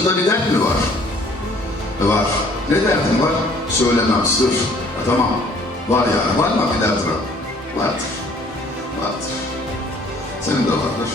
başında bir dert mi var? Var. Ne derdin var? Söylemem sır. E tamam. Var yani. Var mı bir derdin? Vardır. Vardır. Senin de vardır.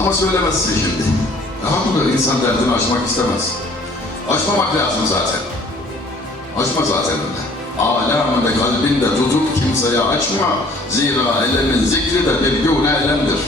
Ama söylemezsin şimdi. E haklı insan derdini aşmak istemez. Aşmamak lazım zaten. Açma zaten öyle. Alemde kalbinde tutup kimseye açma. Zira elemin zikri de bir güne elemdir.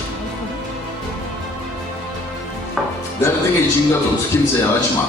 Derdini içinde tut, kimseye açma.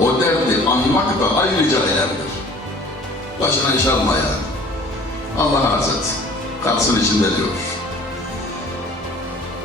O derdi anmak da ayrıca elemdir. Başına iş alma yani. Allah razı et. Kalsın içinde diyor.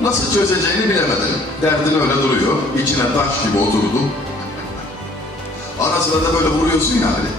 Nasıl çözeceğini bilemedim. Derdin öyle duruyor. İçine taş gibi oturdu. Ara sıra da böyle vuruyorsun yani.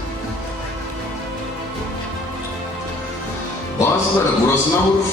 Bazıları burasına vurur.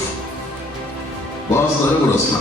Bazıları burasına.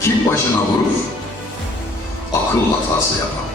Kim başına vurur? Akıl hatası yapan.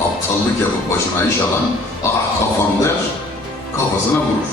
Aptallık yapıp başına iş alan, ah kafam der, kafasına vurur.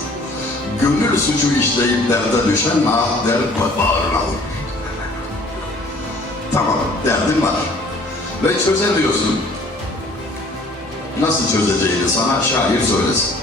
Gönül suçu işleyip derde düşen, ah der bağrına tamam, derdin var. Ve çözemiyorsun. Nasıl çözeceğini sana şair söylesin.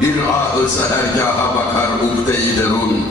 Bir ahı sehergaha bakar ukde-i derun.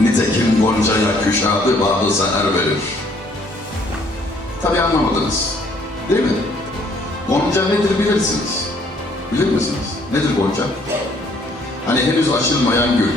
Nitekim goncaya küşadı bağlı seher verir. Tabi anlamadınız. Değil mi? Gonca nedir bilirsiniz. Bilir misiniz? Nedir gonca? Hani henüz açılmayan gül.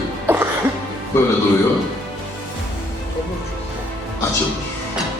Böyle duruyor. Açılır.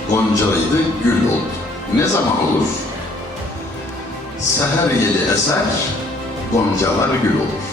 Goncaydı, gül oldu. Ne zaman olur? Seher yeli eser, goncalar gül olur.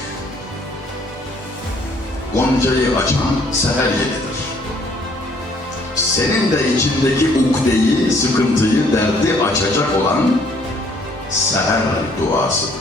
Goncayı açan seher yelidir. Senin de içindeki ukdeyi, sıkıntıyı, derdi açacak olan seher duasıdır.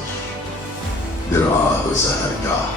Bir ahı sehergah.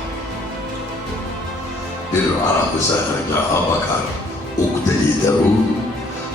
Bir ahı sehergaha bakar, ukdeyi derun,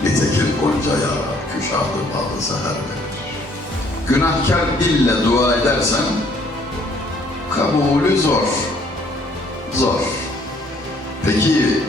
nitekim goncaya küşadı bağlı seher verir. Günahkar dille dua edersen, kabulü zor. Zor. Peki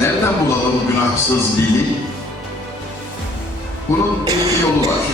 nereden bulalım günahsız dili? Bunun bir yolu var.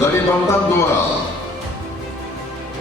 Garibandan dua al.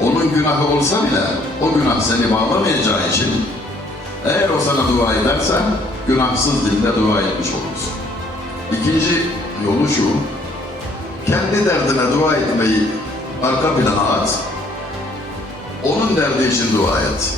Onun günahı olsa bile o günah seni bağlamayacağı için eğer o sana dua edersen günahsız dilde dua etmiş olursun. İkinci yolu şu, kendi derdine dua etmeyi arka plana at, onun derdi için dua et.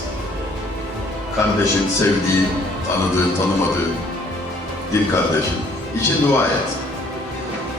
Kardeşin, sevdiğin, tanıdığın, tanımadığın bir kardeşin için dua et.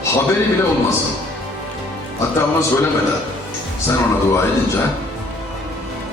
Haberi bile olmasın. Hatta ona söylemeden sen ona dua edince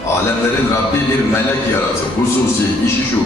alemlerin Rabbi bir melek yaratıp hususi işi şu,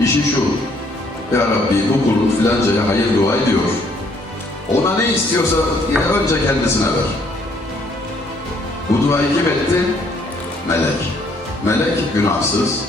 işi şu. Ya Rabbi bu kulun filancaya hayır dua ediyor. Ona ne istiyorsa önce kendisine ver. Bu duayı kim etti? Melek. Melek günahsız.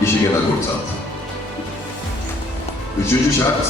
İşi gene kurtardı. Üçüncü şart,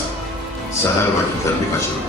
seher vakitlerini kaçırma.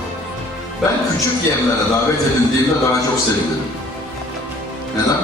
Ben küçük yerlere davet edildiğimde daha çok sevinirim. Neden?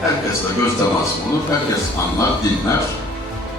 Herkesle göz teması olur, herkes anlar, dinler.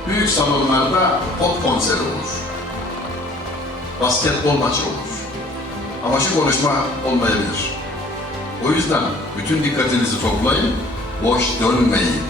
Büyük salonlarda pop konseri olur. Basketbol maçı olur. Ama şu konuşma olmayabilir. O yüzden bütün dikkatinizi toplayın, boş dönmeyin.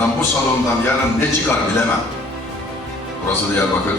Ben bu salondan yarın ne çıkar bilemem. Burası Diyarbakır.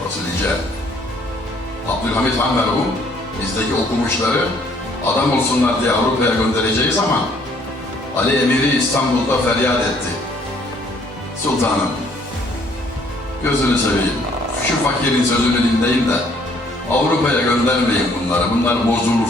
Burası Lice. Abdülhamit Han merhum bizdeki okumuşları adam olsunlar diye Avrupa'ya göndereceği zaman Ali Emir'i İstanbul'da feryat etti. Sultanım, gözünü seveyim. Şu fakirin sözünü dinleyin de Avrupa'ya göndermeyin bunları. Bunlar bozulur.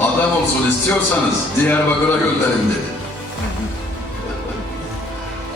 Adam olsun istiyorsanız Diyarbakır'a gönderin dedi.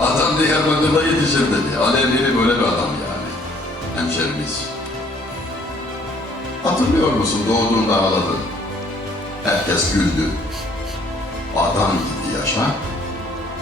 Adam Diyarbakır'da yetişir dedi. Ali Emir'i böyle bir adam yani. Hemşerimiz. Hatırlıyor musun doğduğunda ağladın. Herkes güldü. Adam gibi yaşa.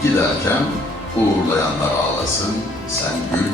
Giderken uğurlayanlar ağlasın. Sen gül.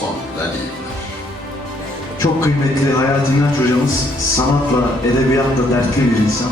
Son gülen iyi güler. çok kıymetli Hayati İnanç hocamız sanatla, edebiyatla dertli bir insan.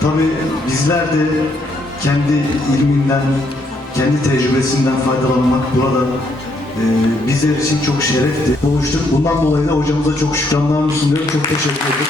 Tabii bizler de kendi ilminden, kendi tecrübesinden faydalanmak burada e, bizler için çok şerefti. Buluştuk. Bundan dolayı da hocamıza çok şükranlarımı sunuyorum. Çok teşekkür ederim.